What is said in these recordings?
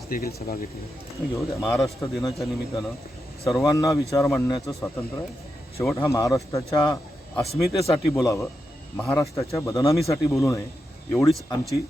देखील सभा घेतली. घेऊ द्या. महाराष्ट्र दिनाच्या निमित्तानं सर्वांना विचार मांडण्याचं स्वातंत्र्य आहे. शेवट हा महाराष्ट्राच्या अस्मितेसाठी बोलावं महाराष्ट्राच्या बदनामीसाठी बोलू नये एवढीच आमची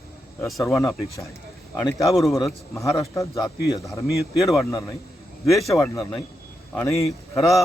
सर्वांना अपेक्षा आहे. आणि त्याबरोबरच महाराष्ट्रात जातीय धार्मीय तेढ वाढणार नाही द्वेष वाढणार नाही. आणि खरा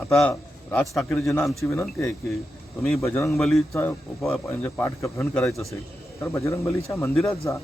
आता राज ठाकरेजींना आमची विनंती आहे की तुम्ही बजरंगबलीचा उप म्हणजे पाठ कथन करायचं असेल तर बजरंगबलीच्या मंदिरात जा.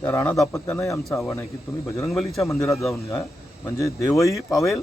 त्या राणा दापत्यानंही आमचं आव्हान आहे की तुम्ही बजरंगबलीच्या मंदिरात जाऊन या. म्हणजे देवही पावेल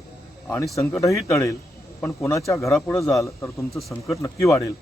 आणि संकटही टळेल. पण कोणाच्या घरापुढं जाल तर तुमचं संकट नक्की वाढेल.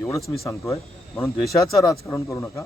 एवढंच मी सांगतो आहे म्हणून द्वेषाचं राजकारण करू नका.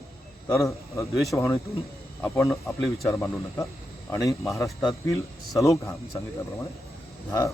तर द्वेषभावनेतून आपण आपले विचार मांडू नका. आणि महाराष्ट्रातील सलोखा मी सांगितल्याप्रमाणे हा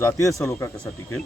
जातीय सलोखा कसा टिकेल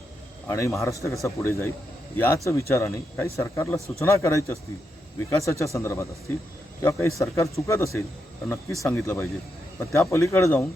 आणि महाराष्ट्र कसा पुढे जाईल याच विचाराने काही सरकारला सूचना करायची असतील विकासाच्या संदर्भात असतील किंवा काही सरकार चुकत असेल तर नक्कीच सांगितलं पाहिजे. पण त्या पलीकडे जाऊन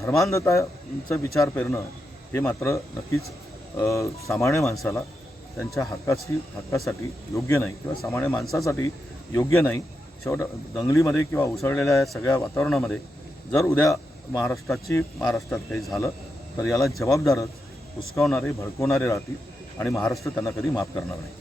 धर्मांधताचा विचार पेरणं हे मात्र नक्कीच सामान्य माणसाला त्यांच्या हक्काची हक्कासाठी योग्य नाही किंवा सामान्य माणसासाठी योग्य नाही. शेवट दंगलीमध्ये किंवा उसळलेल्या सगळ्या वातावरणामध्ये जर उद्या महाराष्ट्राची महाराष्ट्रात काही झालं तर याला जबाबदारच हुसकावणारे भडकवणारे राहतील आणि महाराष्ट्र त्यांना कधी माफ करणार नाही.